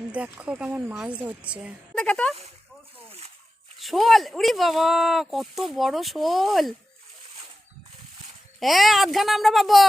দেখো কেমন মাছ ধরছে। দেখা শোল, উড়ি বাবা, কত বড় শোল। এ, আধখানা আমরা পাবো।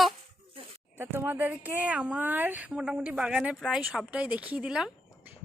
তা তোমাদেরকে আমার মোটামুটি বাগানে প্রায় সবটাই দেখিয়ে দিলাম।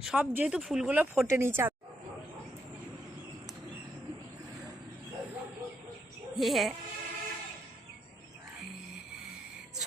সব যেহেতু ফুলগুলো ফোটে নিচে হ্যাঁ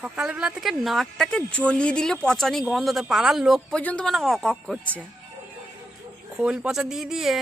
সকালবেলা থেকে নাকটাকে জ্বলিয়ে দিলে পচানি গন্ধতে পাড়ার লোক পর্যন্ত মানে অকক করছে। খোল পচা দিয়ে দিয়ে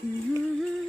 হুম হুম হুম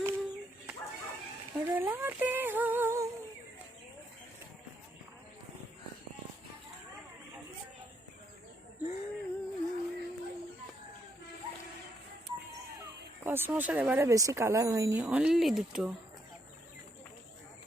কসমসের এবারে বেশি কালার হয়নি অনলি দুটো।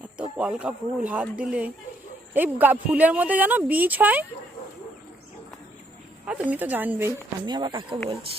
এত পলকা ফুল, হাত দিলে। এই ফুলের মধ্যে যেন বীজ হয়। আর তুমি তো জানবেই, আমি আবার কাকে বলছি?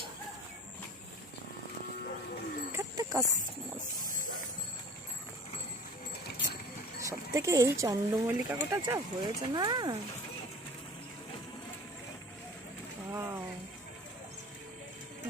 সব থেকে এই চন্দ্রমল্লিকা গোটা যা হয়েছে না.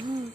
হুম।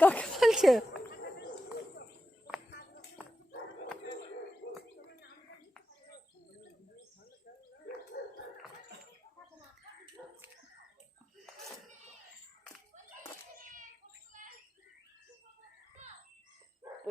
কাকে বলছে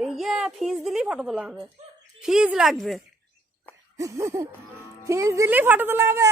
ইয়ে ফিস দিলেই ফটো তোলা হবে। ফিস লাগবে। ফিজ দিলেই ফটো তোলা হবে।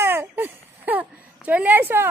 চলে এসো।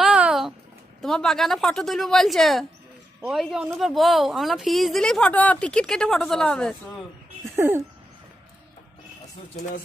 ও, তোমার বাগানে ফটো তুলবে বলছে। ওই যে অনুপের বউ, আমরা ফিজ দিলেই ফটো টিকিট কেটে ফটো তোলা হবে।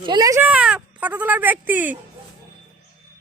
চলে এসো ফটো তোলার ব্যক্তি।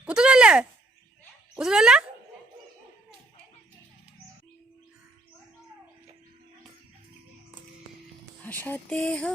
কোথায় চললে কোথায় চললে হাসাতে হো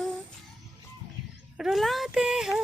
রোলাতে হো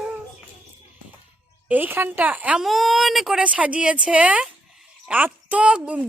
এইখানটা এমন করে সাজিয়েছে, এত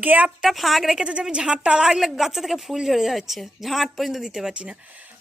গ্যাপটা ফাঁক রেখেছে যে আমি ঝাঁটটা লাগলে গাছে থেকে ফুল ঝরে যাচ্ছে, ঝাঁট পর্যন্ত দিতে পারছি না।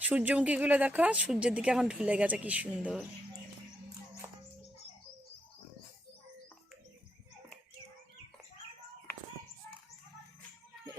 সূর্যমুখীগুলো দেখো, সূর্যের দিকে এখন ঢুলে গেছে, কি সুন্দর।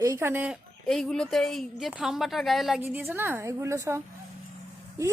এইখানে এইগুলোতে এই যে থাম্বাটার গায়ে লাগিয়ে দিয়েছে না এগুলো সব।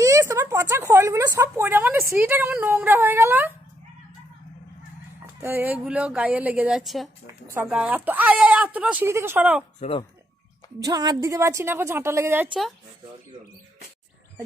ইস তোমার পচা খোলগুলো সব পড়ে আমার সিঁড়িটা কেমন নোংরা হয়ে গেল। তো এইগুলো গায়ে লেগে যাচ্ছে। সব গায়ে এত আয় আয় এতটা সিঁড়ি থেকে সরাও। সরাও। ঝাঁট দিতে পারছি না এখন ঝাঁটা লেগে যাচ্ছে।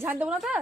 ঝাঁট দেবো না তো?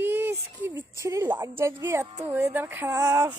ইস কি বিচ্ছিরি লাগছে আজকে এত ওয়েদার খারাপ।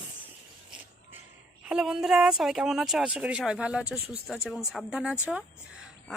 হ্যালো বন্ধুরা, সবাই কেমন আছো? আশা করি সবাই ভালো আছো, সুস্থ আছো এবং সাবধান আছো।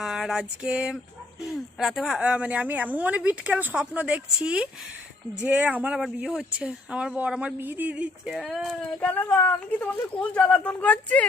আর আজকে রাতে মানে আমি এমন বিটকেল স্বপ্ন দেখছি যে আমার আবার বিয়ে হচ্ছে। আমার বর আমার বিয়ে দিয়ে দিচ্ছে। কেন আমি কি তোমাকে খুব জ্বালাতন করছি?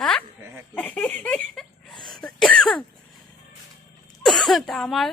হ্যাঁ? তা আমার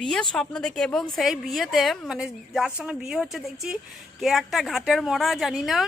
বিয়ে স্বপ্ন দেখে এবং সেই বিয়েতে মানে যার সঙ্গে বিয়ে হচ্ছে দেখছি কে একটা ঘাটের মরা, জানি না।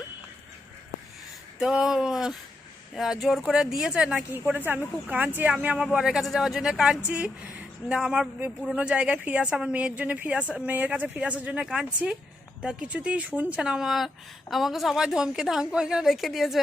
তো জোর করে দিয়েছে না কি করেছে? আমি খুব কাঁদছি। আমি আমার বরের কাছে যাওয়ার জন্য কাঁদছি। না, আমার পুরনো জায়গায় ফিরে আসা, আমার মেয়ের জন্য ফিরে আসা, মেয়ের কাছে ফিরে আসার জন্য কাঁদছি। তা কিছুতেই শুনছে না আমার। আমাকে সবাই ধমকে ধামকে ওইখানে রেখে দিয়েছে।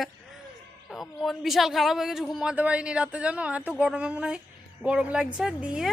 মন বিশাল খারাপ হয়ে গেছে, ঘুমাতে পারিনি রাতে জানো? এত গরমে মনে হয় গরম লাগছে। দিয়ে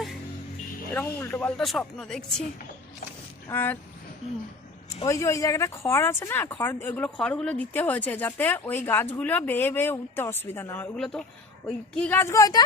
এরকম উল্টো পাল্টা স্বপ্ন দেখছি। আর ওই যে ওই জায়গাটা খড় আছে না খড় ওইগুলো খড়গুলো দিতে হয়েছে যাতে ওই গাছগুলো বেয়ে বেয়ে উঠতে অসুবিধা না হয়। ওগুলো তো ওই কি গাছ গো ওইটা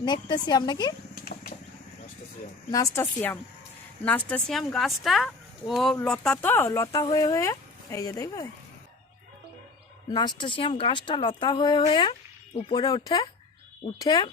নেকটাসিয়াম নাকি? নাস্টাসিয়াম। নাস্টাসিয়াম গাছটা ও লতা তো লতা হয়ে হয়ে এই যে দেখবে? নাস্টাসিয়াম গাছটা লতা হয়ে হয়ে উপরে উঠে আহ,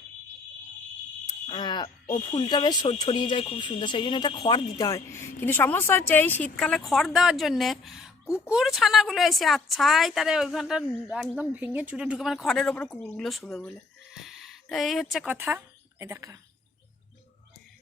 ও ফুলটা বেশ ছড়িয়ে যায় খুব সুন্দর, সেই জন্য এটা খড় দিতে হয়। কিন্তু সমস্যা হচ্ছে এই শীতকালে খড় দেওয়ার জন্যে কুকুর ছানাগুলো এসে আচ্ছাই তারা ওইখানটা একদম ভেঙে চুড়ে ঢুকে মানে খড়ের ওপরে কুকুরগুলো শোবে বলে। তো এই হচ্ছে কথা, এই দেখা।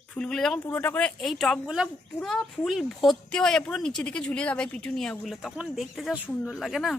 ফুলগুলো যখন পুরোটা করে এই টবগুলো পুরো ফুল ভর্তি হয়ে পুরো নিচের দিকে ঝুলিয়ে যাবে পিটুনিয়াগুলো, তখন দেখতে যা সুন্দর লাগে না।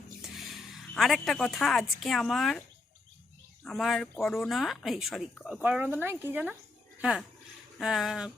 আর একটা কথা, আজকে আমার আমার করোনা, এই সরি করোনা তো নয় কী জানো? হ্যাঁ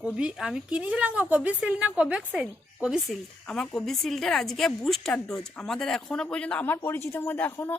কবি আমি কিনেছিলাম কোভিশিল্ড না কোভ্যাক্সিন? কোভিশিল্ড। আমার কোভিশিল্ডের আজকে বুস্টার ডোজ। আমাদের এখনও পর্যন্ত, আমার পরিচিতের মধ্যে এখনও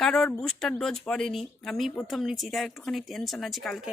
কারোর বুস্টার ডোজ পড়েনি। আমি প্রথম নিচ্ছি, তাই একটুখানি টেনশন আছে, কালকে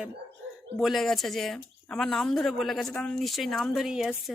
বলে গেছে যে, আমার নাম ধরে বলে গেছে, তার মানে নিশ্চয়ই নাম ধরেই এসছে।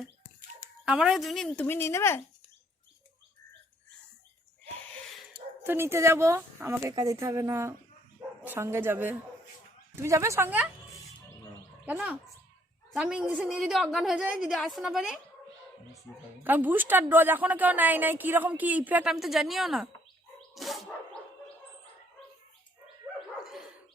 আমার তুমি তুমি নিয়ে নেবে? তো নিতে যাব, আমাকে একা যেতে হবে না। সঙ্গে যাবে। তুমি যাবে সঙ্গে? কেন? আমি ইংলিশে নিয়ে যদি অজ্ঞান হয়ে যায় যদি আসতে না পারি? কারণ বুস্টার ডোজ এখনও কেউ নেয় নাই, কীরকম কি ইফেক্ট আমি তো জানিও না।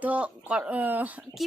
তো ক-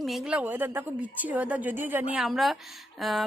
মেঘলা ওয়েদার দেখো বিচ্ছিরি ওয়েদার যদিও জানি আমরা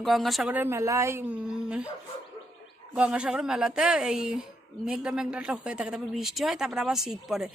গঙ্গাসাগরের মেলায় গঙ্গাসাগরের মেলাতে এই মেঘলা মেঘলাটা হয়ে থাকে, তারপর বৃষ্টি হয়, তারপর আবার শীত পড়ে।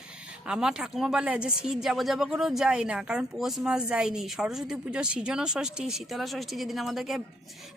আমার ঠাকুমা বলে যে, শীত যাব যাব করেও যায় না, কারণ পৌষ মাস যায়নি। সরস্বতী পুজো সৃজনও ষষ্ঠী, শীতলা ষষ্ঠী যেদিন আমাদেরকে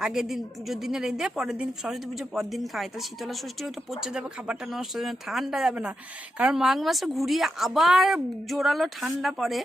আগের দিন পুজোর দিনে রেঁধে পরের দিন সরস্বতী পুজো পর দিন খায়। তাহলে শীতলা ষষ্ঠী ওইটা পচে যাবে, খাবারটা নষ্ট হয়ে ঠান্ডা যাবে না। কারণ মাঘ মাসে ঘুরিয়ে আবার জোরালো ঠান্ডা পড়ে,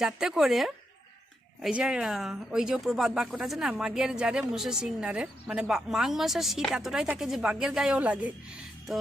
যাতে করে ওই যে ওই যে প্রবাদ বাক্যটা আছে না, মাঘের জারে মুসে সিং নারে মানে মাঘ মাসের শীত এতটাই থাকে যে বাঘের গায়েও লাগে। তো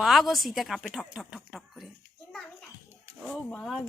বাঘ ও শীতে কাঁপে ঠক ঠক ঠক ঠক করে। ও বাঘ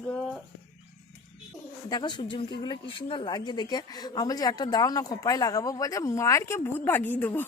দেখো সূর্যমুখীগুলো কি সুন্দর লাগছে দেখে। আমি বলছি, একটা দাও না, খোপায় লাগাবো। বলছে, মারকে ভূত ভাগিয়ে দেবো।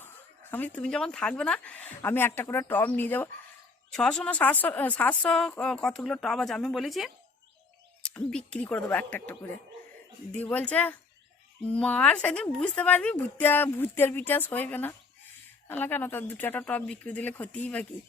আমি তুমি যখন থাকবে না, আমি একটা করে টব নিয়ে যাব। ছশো না সাতশো সাতশো কতগুলো টব আছে? আমি বলেছি, বিক্রি করে দেবো একটা একটা করে। দি বলছে, মার, সেদিন বুঝতে পারবি, ভূতে, ভূতের পিঠাস হইবে না। আল্লাহ কেন তার দুটো একটা টপ বিক্রি দিলে ক্ষতিই বাকি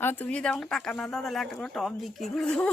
আর তুমি যদি আমাকে টাকা না দাও তাহলে একটা করে টপ বিক্রি করে দেবো।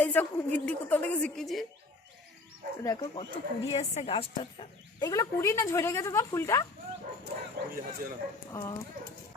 এইসব বিক্রি কোথাও থেকে শিখেছি। তো দেখো কত কুড়ি এসছে গাছটাতে এগুলো কুড়ি না ঝরে গেছে তো ফুলটা? ও।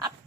আর-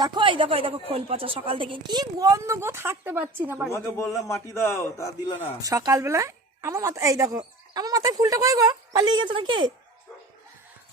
দেখো এই দেখো এই দেখো খোল পচা সকাল থেকে। কি গন্ধ গো থাকতে পারছি না বাড়িতে। বললাম মাটি দাও তা দিল না। সকালবেলায় আমার মাথায় এই দেখো আমার মাথায় ফুলটা কই গো? পালিয়ে গেছে নাকি?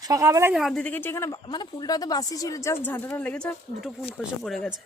সকালবেলায় ঝাঁট দিতে গেছি, এখানে মানে ফুলটা তো বাসি ছিল জাস্ট ঝাঁটাটা লেগেছে দুটো ফুল খসে পড়ে গেছে।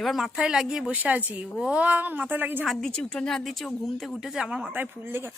এবার মাথায় লাগিয়ে বসে আছি। ও আমার মাথায় লাগিয়ে ঝাঁট দিচ্ছি, উঠোন ঝাঁট দিচ্ছি, ও ঘুম থেকে উঠেছে, আমার মাথায় ফুল লেগে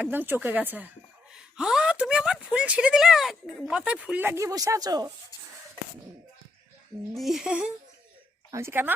একদম চোখে গেছে। হ্যাঁ তুমি আমার ফুল ছিঁড়ে দিলে? মাথায় ফুল লাগিয়ে বসে আছো? আমি কেন?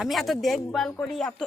আমি এত দেখভাল করি, এত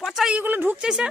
পচা ইগুলো ঢুকছে সে।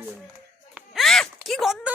কি গন্ধ!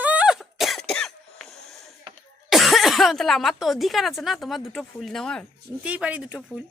তাহলে আমার তো অধিকার আছে না? তোমার দুটো ফুল নেওয়ার। নিতেই পারি দুটো ফুল।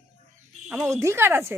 আমার অধিকার আছে।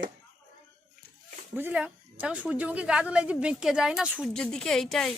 বুঝলাম যখন সূর্যমুখী গাছগুলো এই যে বেঁকে যায় না সূর্যের দিকে, এইটাই।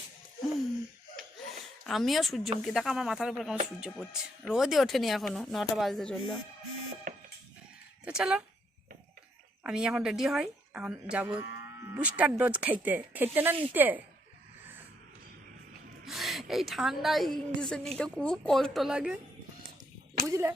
আমিও সূর্যমুখী। দেখো, আমার মাথার উপরে কেমন সূর্য পড়ছে। রোদই ওঠেনি এখনও। নটা বাজতে চলল। তো চলো, আমি এখন রেডি হই। এখন যাব বুস্টার ডোজ খাইতে। খেতে না নিতে? এই ঠান্ডায় ইঞ্জেকশন নিতে খুব কষ্ট লাগে। বুঝলে?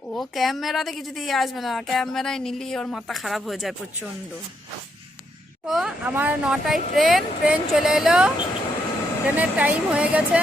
ও ক্যামেরাতে কিছু দিয়ে আসবে না। ক্যামেরায় নিলি ওর মাথা খারাপ হয়ে যায় প্রচণ্ড। ও, আমার নটায় ট্রেন ট্রেন চলে এলো। ট্রেনের টাইম হয়ে গেছে।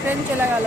ট্রেন চলে গেল।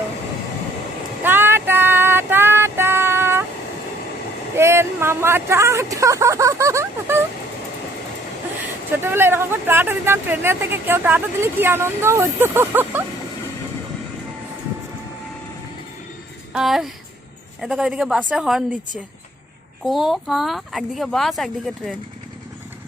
টাটা টাটা ট্রেন মামা, টাটা। ছোটবেলায় এরকম করে টাটা দিতাম ট্রেনের থেকে কেউ টাটা দিলে কি আনন্দ হতো? আর এত এদিকে বাসে হর্ন দিচ্ছে। কো কা একদিকে বাস, একদিকে ট্রেন।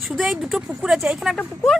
শুধু এই দুটো পুকুর আছে, এইখানে একটা পুকুর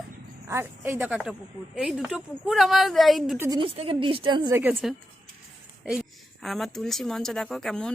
আর এই দেখো একটা পুকুর। এই দুটো পুকুর আমার এই দুটো জিনিস থেকে ডিস্টেন্স রেখেছে। এই আর আমার তুলসী মঞ্চ দেখো কেমন।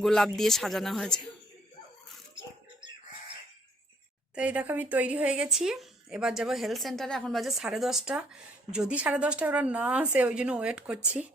গোলাপ দিয়ে সাজানো হয়েছে। তো এই দেখো আমি তৈরি হয়ে গেছি। এবার যাব হেলথ সেন্টারে এখন বাজে সাড়ে দশটা। যদি সাড়ে দশটায় ওরা না আসে, ওই জন্য ওয়েট করছি।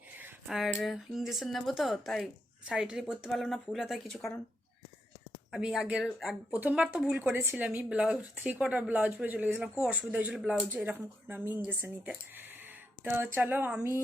আর ইঞ্জেকশন নেব তো, তাই শাড়ি টাড়ি পরতে পারলাম না ফুল হাতায় কিছু কারণ। আমি আগের, আগ- প্রথমবার তো ভুল করেছিলাম। আমি ব্লাউজ থ্রি কোয়ার্টার ব্লাউজ পরে চলে গেছিলাম। খুব অসুবিধা হয়েছিল ব্লাউজ এরকম আমি ইঞ্জেকশন নিতে। তো চলো আমি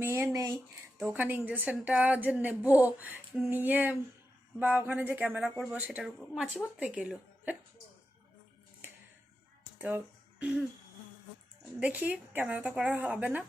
মেয়ে নেই, তো ওখানে ইঞ্জেকশনটা যে নেব, নিয়ে বা ওখানে যে ক্যামেরা করব সেটার উপর মাছি করতে গেলো। তো দেখি ক্যামেরা তো করা হবে না।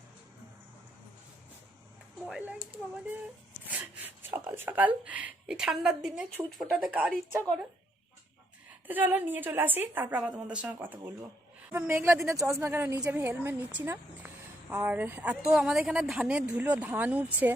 ভয় লাগছে বাবা রে সকাল সকাল। এই ঠান্ডার দিনে ছুঁচ ফোটাতে কার ইচ্ছা করে? তো চলো, নিয়ে চলে আসি, তারপর আবার তোমাদের সঙ্গে কথা বলব। মেঘলা দিনে চশমা কেন নিচে আমি হেলমেট নিচ্ছি না। আর এত আমাদের এখানে ধানের ধুলো, ধান উঠছে,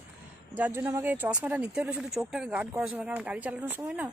যার জন্য আমাকে চশমাটা নিতে হলো, শুধু চোখটাকে গার্ড করার সময় কারণ গাড়ি চালানোর সময় না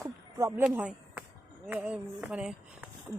খুব প্রবলেম হয়। মানে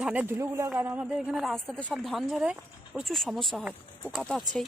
ধানের ধুলোগুলো, কারণ আমাদের এখানে রাস্তাতে সব ধান ঝরে, প্রচুর সমস্যা হয়, পোকা তো আছেই।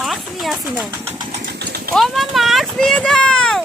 মাছ নিয়ে আসি না। ও মা, মাছ দিয়ে দাও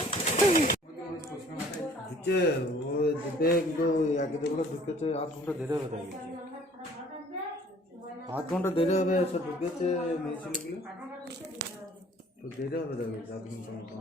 দিচ্ছে ও দিতে কিন্তু একে যেগুলো ঢুকেছে আধ ঘণ্টা দেরি হবে তাই আধ ঘণ্টা দেরি হবে সব ঢুকেছে মেয়ে ছেলেগুলো তো দেরি হবে তাই আধ ঘণ্টা মতো।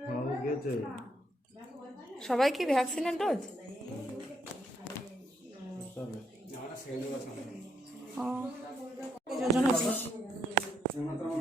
হ্যাঁ গেছে। সবাই কি ভ্যাকসিনের ডোজ? যোজন হয়েছিল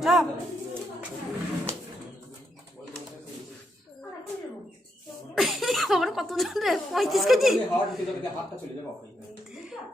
যা আমার কতজন রে পঁয়ত্রিশ কেজি?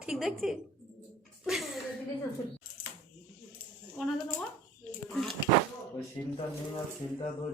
ঠিক দেখছি। কোন হাতে ওই সিমটা নেই আর সিমটা তো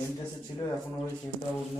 এমটেসে ছিল এখন ওই সিমটা অন্য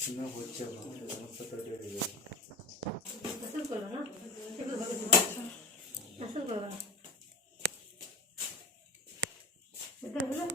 সিমে হচ্ছে না সমস্যা তৈরি হয়ে গেছে। সিমটাই নেই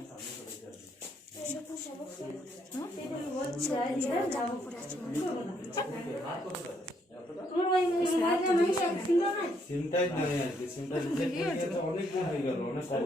আর কি সিমটা রিজেক্ট হয়ে গেছে অনেক দিন হয়ে গেল অনেক কল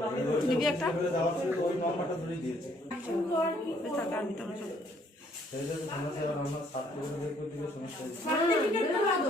নিবি একটা? দেওয়ার ছিল তো ওই নম্বরটা ধরে দিয়েছে থাক, আর নিতে হবে না। সেই জন্য সমস্যা এবার আমরা সার্টিফিকেট বের করতে গিয়ে সমস্যা হয়েছে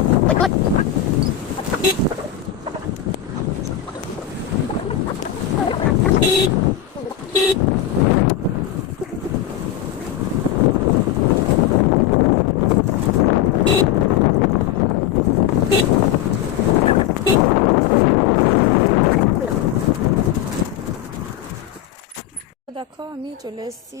দেখো, আমি চলে এসেছি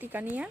টিকা নিয়ে।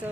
তো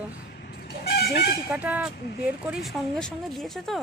যেহেতু টিকাটা বের করি সঙ্গে সঙ্গে দিয়েছে তো,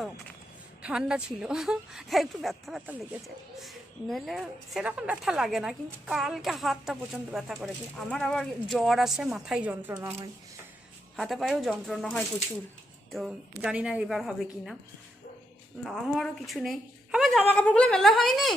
ঠান্ডা ছিল, তাই একটু ব্যথা ব্যথা লেগেছে। নইলে সেরকম ব্যথা লাগে না, কিন্তু কালকে হাতটা প্রচণ্ড ব্যথা করে কি আমার আবার জ্বর আসে, মাথায় যন্ত্রণা হয়। হাতে পায়েও যন্ত্রণা হয় প্রচুর, তো জানি না এবার হবে কি না। না হওয়ারও কিছু নেই। আমার জামা কাপড়গুলো মেলা হয়নি।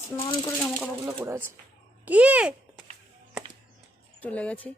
স্নান করে জামা কাপড়গুলো পরে আছে। কি? চলে গেছি।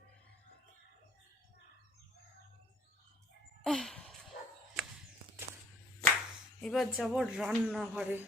এবার যাব রান্নাঘরে।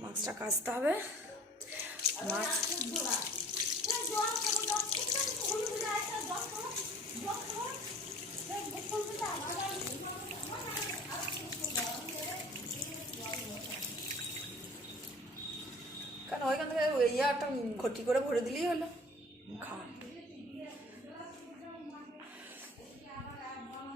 মাছটা কাচতে হবে। মাছ করে ভরে দিলেই হলো।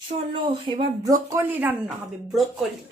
চলো, এবার ব্রোকলি রান্না হবে, ব্রোকলি।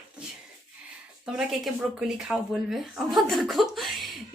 তোমরা কে কে ব্রোকলি খাও বলবে? আমার দেখো।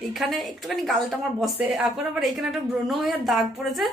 এখানে একটুখানি গালটা আমার বসে। এখন আবার এখানে একটা ব্রণ হয়ে দাগ পড়েছে।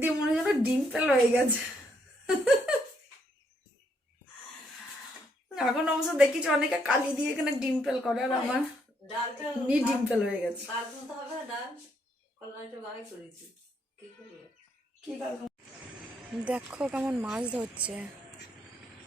দিয়ে মনে যেন ডিম্পেল হয়ে গেছে। এখন অবশ্য দেখেছি, অনেকে কালি দিয়ে এখানে ডিম্পেল করে আর আমার। নি ডিম্পেল হয়ে গেছে। দেখো কেমন মাছ ধরছে।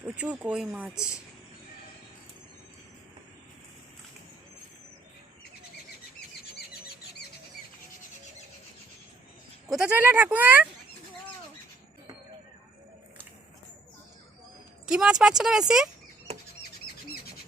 প্রচুর কই মাছ। চলে ঠাকুমা? কি মাছ পাচ্ছ না বেশি?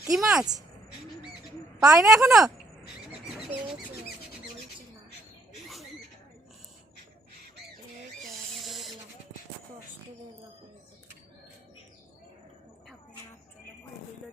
কি মাছ? পাই না এখনও? ঠাকুমা চলে দিল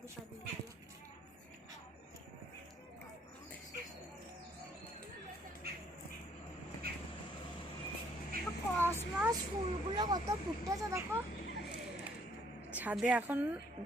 ছাদে এখন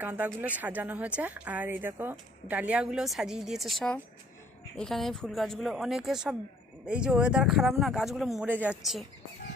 গাঁদাগুলো সাজানো হয়েছে। আর এই দেখো ডালিয়াগুলো সাজিয়ে দিয়েছে সব। এখানে ফুল গাছগুলো অনেকে সব, এই যে ওয়েদার খারাপ না, গাছগুলো মরে যাচ্ছে।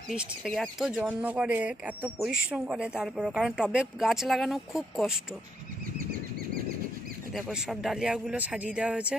বৃষ্টি থেকে এত যত্ন করে, এত পরিশ্রম করে তারপরও, কারণ টবে গাছ লাগানো খুব কষ্ট। দেখো, সব ডালিয়াগুলো সাজিয়ে দেওয়া হয়েছে।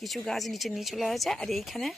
কিছু গাছ নিচে নিয়ে চলে হয়েছে আর এইখানে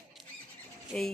এই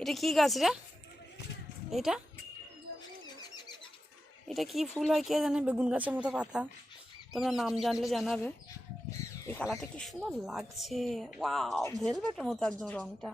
এটা কি গাছ রে? এটা? এটা কি ফুল হয় কে জানে? বেগুন গাছের মতো পাতা। তোমরা নাম জানলে জানাবে। এই কালারটা কি সুন্দর লাগছে। ওয়াও ভেলভেটের মতো একদম রংটা।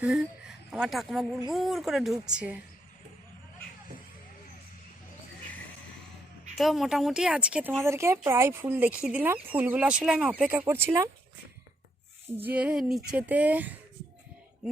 হুম, আমার ঠাকুমা গুড় গুড় করে ঢুকছে। তো মোটামুটি আজকে তোমাদেরকে প্রায় ফুল দেখিয়ে দিলাম। ফুলগুলো আসলে আমি অপেক্ষা করছিলাম যে নিচেতে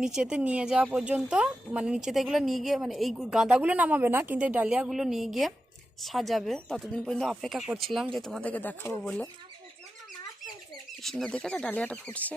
নিচেতে নিয়ে যাওয়া পর্যন্ত মানে নিচেতে এগুলো নিয়ে গিয়ে মানে এই গাঁদাগুলো নামাবে না, কিন্তু এই ডালিয়াগুলো নিয়ে গিয়ে সাজাবে। ততদিন পর্যন্ত অপেক্ষা করছিলাম যে তোমাদেরকে দেখাবো বলে। কি সুন্দর দেখেছ ডালিয়াটা ফুটছে।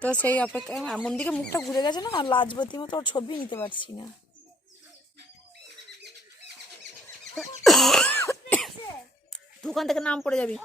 তো সেই অপেক্ষা, এমন দিকে মুখটা ঘুরে গেছে না, আর লাজবতী মতো ওর ছবি নিতে পারছি না। দোকান থেকে নাম পড়ে যাবি।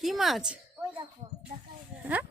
কি মাছ। হ্যাঁ।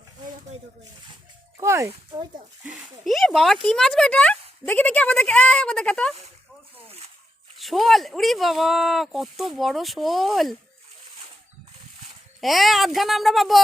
কই? ই বাবা কি মাছ গো এটা? দেখি দেখি আবার দেখে আবার দেখা তো। শোল উড়ি বাবা কত বড় শোল। এ আধখানা আমরা পাবো।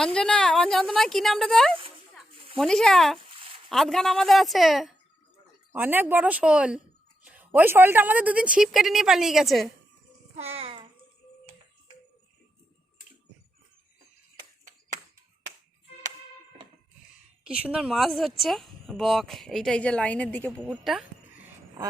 অঞ্জনা অঞ্জনা কি নামটা তোর? মনীষা। আধখানা আমাদের আছে। অনেক বড় শোল। ওই শোলটা আমাদের দুদিন ছিপ কেটে নিয়ে পালিয়ে গেছে। কি সুন্দর মাছ ধরছে। বক, এইটা এই যে লাইনের দিকে পুকুরটা,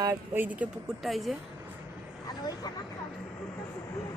আর ওই দিকে পুকুরটা এই যে।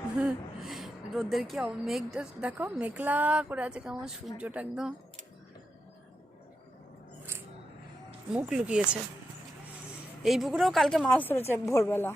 রোদের কি মেঘটা দেখো, মেঘলা করে আছে কেমন সূর্যটা একদম। মুখ লুকিয়েছে। এই পুকুরেও কালকে মাছ ধরেছে ভোরবেলা।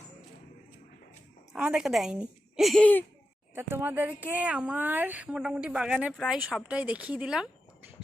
আমাদেরকে দেয়নি। তা তোমাদেরকে আমার মোটামুটি বাগানে প্রায় সবটাই দেখিয়ে দিলাম।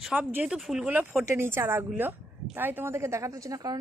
সব যেহেতু ফুলগুলো ফোটেনি চারাগুলো, তাই তোমাদেরকে দেখাতে হচ্ছে না, কারণ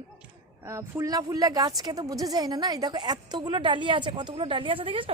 ফুল না ফুললে গাছকে তো বোঝা যায় না না? এই দেখো এতগুলো ডালিয়া আছে, কতগুলো ডালিয়া আছে দেখেছ?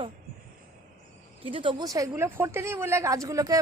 কিন্তু তবু সেগুলো ফোটেনি বলে গাছগুলোকে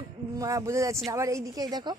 বোঝা যাচ্ছে না। আবার এইদিকে, এই দেখো,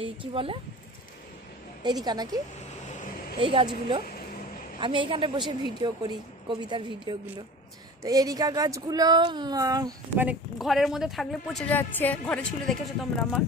এই কি বলে? এদিকা নাকি? এই গাছগুলো। আমি এইখানটায় বসে ভিডিও করি, কবিতার ভিডিওগুলো। তো এরিকা গাছগুলো মানে ঘরের মধ্যে থাকলে পচে যাচ্ছে। ঘরে ছিল দেখেছ তোমরা আমার?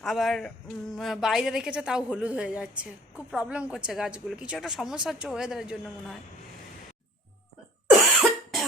আবার বাইরে রেখেছে, তাও হলুদ হয়ে যাচ্ছে। খুব প্রবলেম করছে গাছগুলো। কিছু একটা সমস্যা হচ্ছে ওয়েদারের জন্য মনে হয়।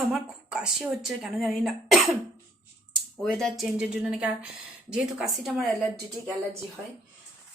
আমার খুব কাশি হচ্ছে, কেন জানি না। ওয়েদার চেঞ্জের জন্য নাকি আর, যেহেতু কাশিটা আমার অ্যালার্জেটিক অ্যালার্জি হয়,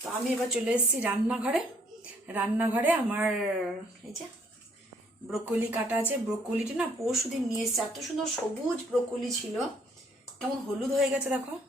তো আমি এবার চলে এসেছি রান্নাঘরে। রান্নাঘরে আমার, এই যে ব্রোকলি কাটা আছে। ব্রোকলিটা না পরশু দিন নিয়ে এসেছে। এত সুন্দর সবুজ ব্রোকলি ছিল। কেমন হলুদ হয়ে গেছে, দেখো।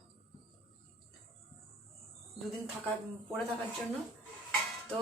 দুদিন থাকার পরে থাকার জন্য। তো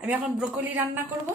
আমি এখন ব্রোকলি রান্না করব।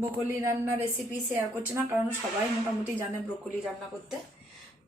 ব্রোকলি রান্নার রেসিপি শেয়ার করছি না, কারণ সবাই মোটামুটি জানে ব্রোকলি রান্না করতে।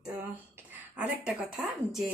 তো আরেকটা কথা যে,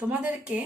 তোমাদেরকে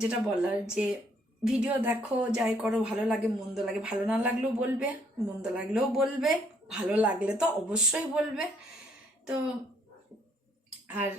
যেটা বলার যে ভিডিও দেখো, যাই করো, ভালো লাগে, মন্দ লাগে, ভালো না লাগলেও বলবে, মন্দ লাগলেও বলবে, ভালো লাগলে তো অবশ্যই বলবে। তো আর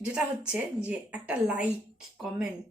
যেটা হচ্ছে যে একটা লাইক কমেন্ট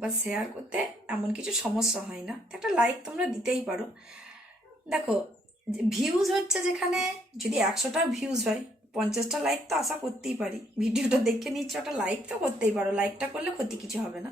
বা শেয়ার করতে এমন কিছু সমস্যা হয় না। একটা লাইক তোমরা দিতেই পারো। দেখো ভিউজ হচ্ছে যেখানে যদি একশোটা ভিউজ হয়, পঞ্চাশটা লাইক তো আশা করতেই পারি। ভিডিওটা দেখে নিচ্ছ ওটা লাইক তো করতেই পারো। লাইকটা করলে ক্ষতি কিছু হবে না।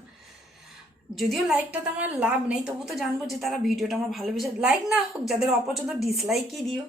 যদিও লাইকটাতে আমার লাভ নেই, তবু তো জানব যে তারা ভিডিওটা আমার ভালোবেসে লাইক না হোক, যাদের অপছন্দ ডিসলাইকই দিও।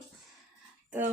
তো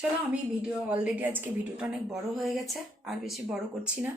চলো, আমি ভিডিও অলরেডি আজকে ভিডিওটা অনেক বড় হয়ে গেছে, আর বেশি বড় করছি না,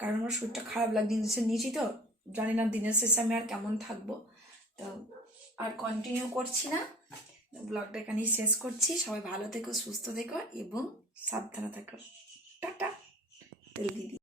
কারণ আমার শরীরটা খারাপ লাগছে ইঞ্জেকশন নিয়েছি তো, জানি না দিনের শেষে আমি আর কেমন থাকব। তো আর কন্টিনিউ করছি না ব্লগটা এখানেই শেষ করছি, সবাই ভালো থেকো, সুস্থ থেকো, এবং সাবধানে থেকো। টাটা দিদি